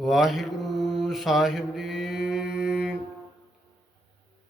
ਵਾਹਿਗੁਰੂ ਸਾਹਿਬ ਜੀ।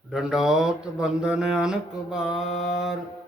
ਡੰਡੌਤ ਬੰਦਨ ਅਨਕ ਬਾਰ।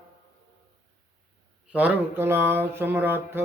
ਸਰਵ ਕਲਾ ਸਮਰੱਥ।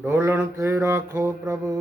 ਡੋਲਣ ਤੇ ਰਾਖੋ ਪ੍ਰਭੂ।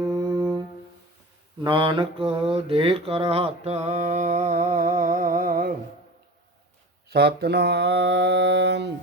ਨਾਨਕ ਦੇ ਕਰ ਹੱਥ। ਸਤਨਾਮ।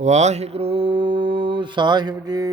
ਵਾਹਿਗੁਰੂ ਸਾਹਿਬ ਜੀ।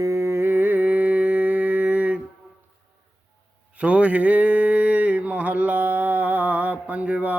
ਸੋਹੀ ਮਹੱਲਾ ਪੰਜਵਾ।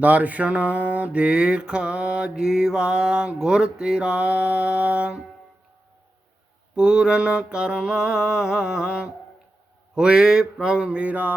ਦਰਸ਼ਨ ਦੇਖ ਜੀਵਾ ਗੁਰ ਤੇਰਾ। ਪੂਰਨ ਕਰਮ ਹੋਏ ਪ੍ਰਭ ਮੇਰਾ।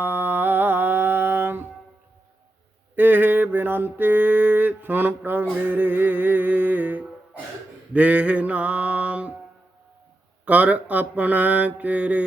ਇਹ ਬੇਨੰਤੀ ਸੁਣ ਪ੍ਰਭ ਮੇਰੇ। ਦੇਹ ਨਾਮ ਕਰ ਆਪਣਾ ਚਿਹਰੇ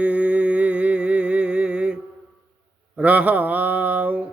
ਰਹਾਉ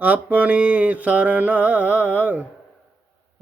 ਆਪਣੀ ਸਰਨ।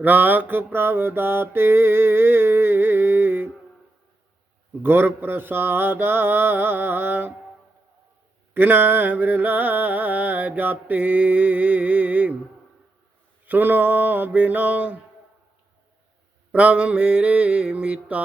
ਰਾਖ ਪ੍ਰਭ ਦਾਤੇ। ਗੁਰ ਪ੍ਰਸਾਦਾ ਕਿਨੈ ਵਿਰਲਾ ਜਾਤੀ? ਸੁਨੋ ਬਿਨੋ, ਪ੍ਰਭ ਮੇਰੇ ਮੀਤਾ।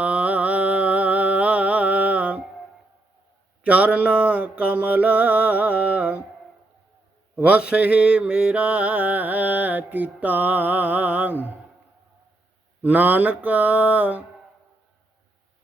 ਚਰਨ ਕਮਲ, ਵਸਹਿ ਮੇਰਾ ਚੀਤਾ। ਨਾਨਕ,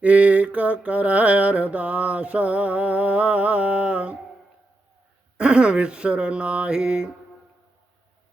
ਏਕ ਕਰੈ ਅਰਦਾਸ। ਵਿਸਰ ਨਾਹੀ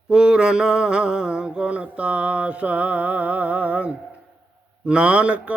ਪੂਰਨ ਗੁਣ ਤਾਸ਼ਾ। ਨਾਨਕ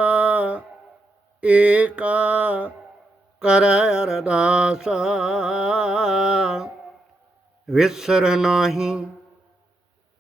ਏਕ ਕਰੈ ਅਰਦਾਸ। ਵਿਸਰ ਨਾਹੀ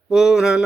ਪੂਰਨ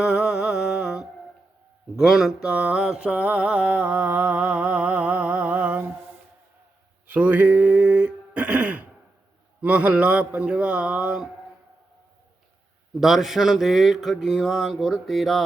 ਗੁਣ ਤਾਸਾ। ਸੋਹੀ ਮਹੱਲਾ ਪੰਜਵਾ। ਦਰਸ਼ਨ ਦੇਖ ਜੀਵਾ ਗੁਰ ਤੇਰਾ,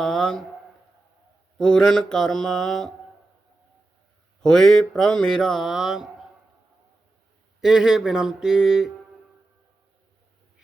ਪੂਰਨ ਕਰਮ ਹੋਏ ਪ੍ਰਭ ਮੇਰਾ। ਇਹ ਬੇਨੰਤੀ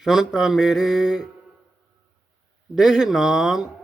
ਸੁਣ ਪ੍ਰਭ ਮੇਰੇ। ਦੇਹ ਨਾਮ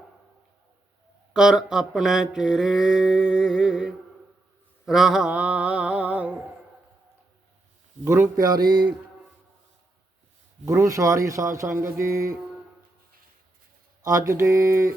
ਕਰ ਆਪਣੇ ਚਿਹਰੇ ਰਹਾਉ। ਗੁਰੂ ਪਿਆਰੀ ਗੁਰੂ ਸਵਾਰੀ ਸਾਧ ਸੰਗਤ ਜੀ, ਅੱਜ ਦੇ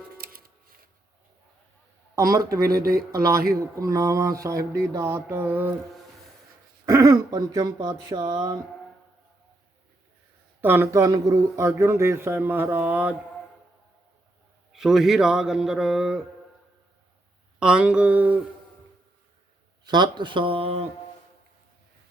ਅੰਮ੍ਰਿਤ ਵੇਲੇ ਦੇ ਅਲਾਹੀ ਹੁਕਮਨਾਮਾ ਸਾਹਿਬ ਦੀ ਦਾਤ ਪੰਚਮ ਪਾਤਸ਼ਾਹ ਧੰਨ ਧੰਨ ਗੁਰੂ ਅਰਜਨ ਦੇਵ ਸਾਹਿਬ ਮਹਾਰਾਜ, ਸੋਹੀ ਰਾਗ ਅੰਦਰ ਅੰਗ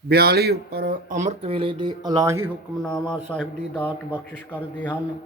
742 ਉੱਪਰ ਅੰਮ੍ਰਿਤ ਵੇਲੇ ਦੇ ਅਲਾਹੀ ਹੁਕਮਨਾਮਾ ਸਾਹਿਬ ਦੀ ਦਾਤ ਬਖਸ਼ਿਸ਼ ਕਰਦੇ ਹਨ।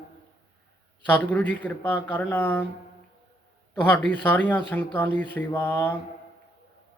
ਸਤਿਗੁਰੂ ਜੀ ਕਿਰਪਾ ਕਰਨ। ਤੁਹਾਡੀ ਸਾਰੀਆਂ ਸੰਗਤਾਂ ਦੀ ਸੇਵਾ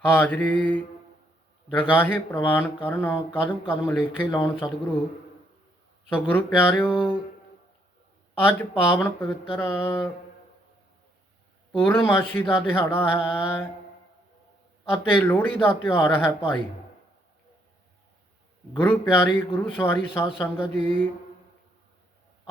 ਹਾਜ਼ਰੀ ਦਰਗਾਹੇ ਪ੍ਰਵਾਨ ਕਰਨ, ਕਦਮ ਕਦਮ ਲੇਖੇ ਲਾਉਣ ਸਤਿਗੁਰੂ। ਸੋ ਗੁਰੂ ਪਿਆਰਿਓ, ਅੱਜ ਪਾਵਨ ਪਵਿੱਤਰ ਪੂਰਨਮਾਸ਼ੀ ਦਾ ਦਿਹਾੜਾ ਹੈ ਅਤੇ ਲੋਹੜੀ ਦਾ ਤਿਉਹਾਰ ਹੈ ਭਾਈ। ਗੁਰੂ ਪਿਆਰੀ, ਗੁਰੂ ਸਵਾਰੀ ਸਾਧ ਸੰਗਤ ਜੀ,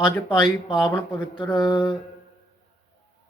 ਅੱਜ ਭਾਈ ਪਾਵਨ ਪਵਿੱਤਰ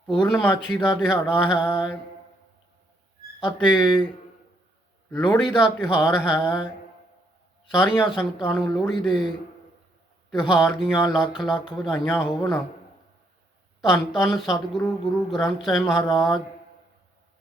ਪੂਰਨਮਾਸ਼ੀ ਦਾ ਦਿਹਾੜਾ ਹੈ ਅਤੇ ਲੋਹੜੀ ਦਾ ਤਿਉਹਾਰ ਹੈ। ਸਾਰੀਆਂ ਸੰਗਤਾਂ ਨੂੰ ਲੋਹੜੀ ਦੇ ਤਿਉਹਾਰ ਦੀਆਂ ਲੱਖ ਲੱਖ ਵਧਾਈਆਂ ਹੋਵਣ। ਧੰਨ ਧੰਨ ਸਤਿਗੁਰੂ, ਗੁਰੂ ਗ੍ਰੰਥ ਸਾਹਿਬ ਮਹਾਰਾਜ,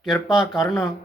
ਕਿਰਪਾ ਕਰਨ।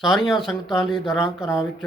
ਸਾਰੀਆਂ ਸੰਗਤਾਂ ਦੇ ਦਰਾਂ ਘਰਾਂ ਵਿੱਚ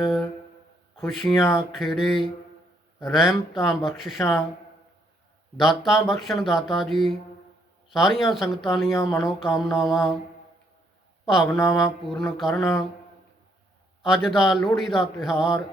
ਖੁਸ਼ੀਆਂ ਖੇੜੇ, ਰਹਿਮਤਾਂ ਬਖਸ਼ਿਸ਼ਾਂ, ਦਾਤਾਂ ਬਖਸ਼ਣ ਦਾਤਾ ਜੀ, ਸਾਰੀਆਂ ਸੰਗਤਾਂ ਦੀਆਂ ਮਨੋ ਕਾਮਨਾਵਾਂ, ਭਾਵਨਾਵਾਂ ਪੂਰਨ ਕਰਨ। ਅੱਜ ਦਾ ਲੋਹੜੀ ਦਾ ਤਿਉਹਾਰ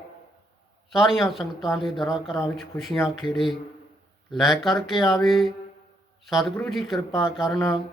ਸਾਰੀਆਂ ਸੰਗਤਾਂ ਦੇ ਦਰਾਂ ਘਰਾਂ ਵਿੱਚ ਖੁਸ਼ੀਆਂ ਖੇੜੇ ਲੈ ਕਰਕੇ ਆਵੇ। ਸਤਿਗੁਰੂ ਜੀ ਕਿਰਪਾ ਕਰਨ।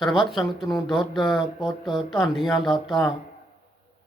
ਸਰਬੱਤ ਸੰਗਤ ਨੂੰ ਦੁੱਧ, ਪੁੱਤ ਧੰਦੀਆਂ ਦਾਤਾਂ,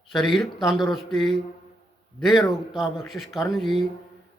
ਸਰੀਰਕ ਤੰਦਰੁਸਤੀ ਦੇ ਰੋਗਤਾ ਬਖਸ਼ਿਸ਼ ਕਰਨ ਜੀ।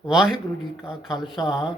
ਵਾਹਿਗੁਰੂ ਜੀ ਕਾ ਖਾਲਸਾ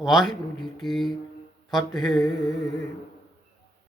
ਵਾਹਿਗੁਰੂ ਜੀ ਕੀ ਫਤਿਹ।